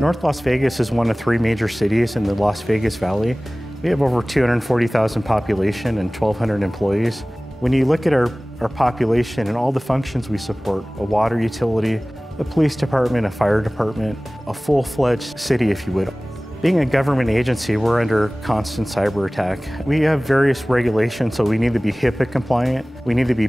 North Las Vegas is one of three major cities in the Las Vegas Valley. We have over 240,000 population and 1,200 employees. When you look at our, our population and all the functions we support, a water utility, a police department, a fire department, a full-fledged city, if you would, being a government agency, we're under constant cyber attack. We have various regulations, so we need to be HIPAA compliant, we need to be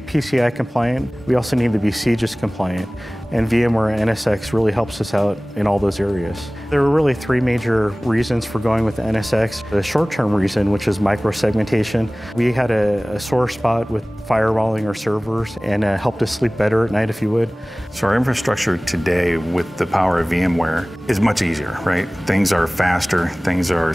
PCI compliant, we also need to be CJIS compliant, and VMware NSX really helps us out in all those areas. There are really three major reasons for going with NSX. The short-term reason, which is micro-segmentation, we had a, a, sore spot with firewalling our servers and uh, helped us sleep better at night, if you would. So our infrastructure today with the power of VMware is much easier, right? Things are faster, things are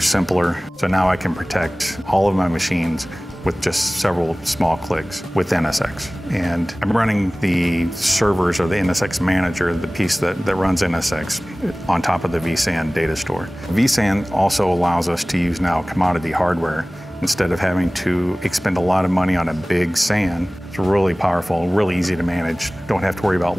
simpler. So now I can protect all of my machines with just several small clicks with NSX. And I'm running the servers or the NSX manager, the piece that, that runs NSX on top of the vSAN data store. vSAN also allows us to use now commodity hardware instead of having to expend a lot of money on a big SAN. It's really powerful, really easy to manage. Don't have to worry about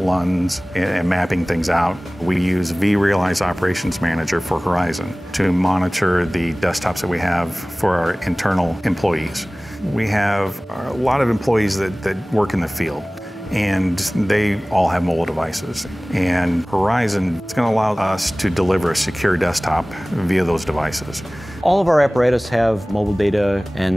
LUNs and mapping things out. We use vRealize Operations Manager for Horizon to monitor the desktops that we have for our internal employees. We have a lot of employees that, that work in the field and they all have mobile devices. And Horizon is going to allow us to deliver a secure desktop via those devices. All of our apparatus have mobile data and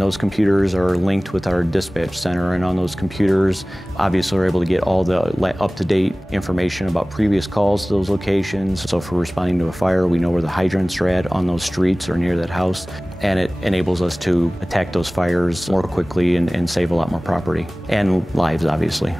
those computers are linked with our dispatch center and on those computers obviously we're able to get all the up-to-date information about previous calls to those locations. So if we're responding to a fire we know where the hydrants are at on those streets or near that house and it enables us to attack those fires more quickly and, and save a lot more property and lives obviously.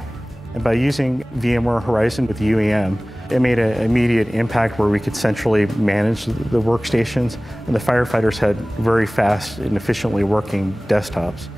And by using VMware Horizon with UEM, it made an immediate impact where we could centrally manage the workstations, and the firefighters had very fast and efficiently working desktops.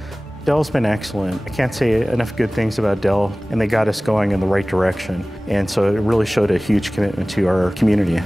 Dell's been excellent. I can't say enough good things about Dell, and they got us going in the right direction. And so it really showed a huge commitment to our community.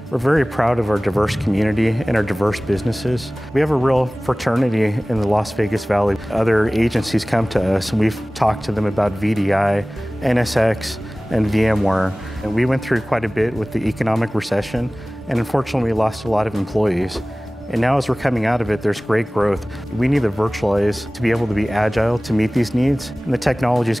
We're very proud of our diverse community and our diverse businesses. We have a real fraternity in the Las Vegas Valley. Other agencies come to us and we've talked to them about VDI, NSX, and VMware. And we went through quite a bit with the economic recession and unfortunately we lost a lot of employees. And now as we're coming out of it, there's great growth. We need to virtualize to be able to be agile to meet these needs. And the technology's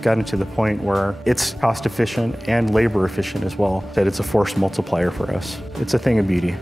gotten to the point where it's cost efficient and labor efficient as well, that it's a force multiplier for us. It's a thing of beauty.